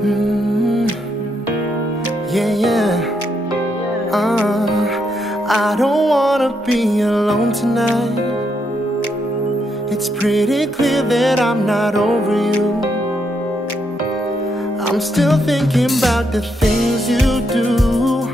Mm, yeah, yeah. Uh, I don't wanna be alone tonight. It's pretty clear that I'm not over you. I'm still thinking about the things you do.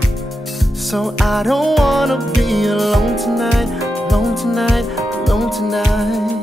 So I don't wanna be alone tonight, alone tonight, alone tonight.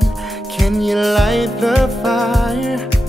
Can you light the fire?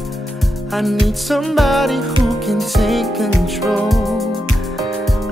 I need somebody who can take control.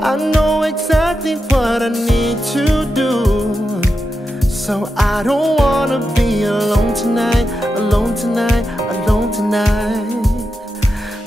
I know exactly what I need to do. So I don't wanna be alone tonight, alone tonight, alone tonight.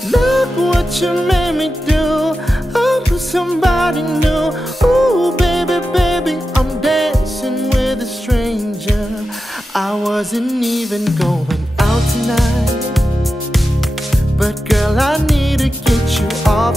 Look what you made me do. I'm with somebody new. Ooh, baby, baby, I'm dancing with a stranger. I wasn't even going out tonight.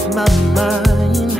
My mind.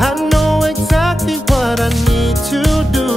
I know exactly what I need to do.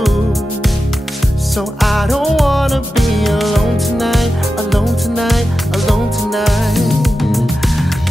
So I don't wanna be alone tonight, alone tonight, alone tonight.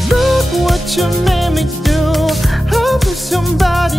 Look what you made me do. With somebody.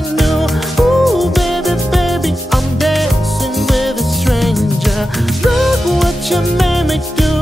Ooh, baby, baby, I'm dancing with a stranger. Look what you made me do.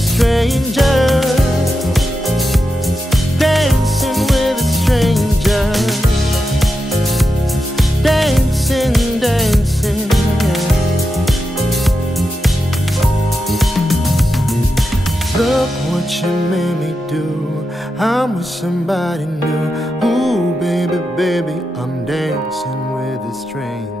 Look what you made me do. I'm with somebody new. Ooh, baby, baby, I'm dancing with a stranger.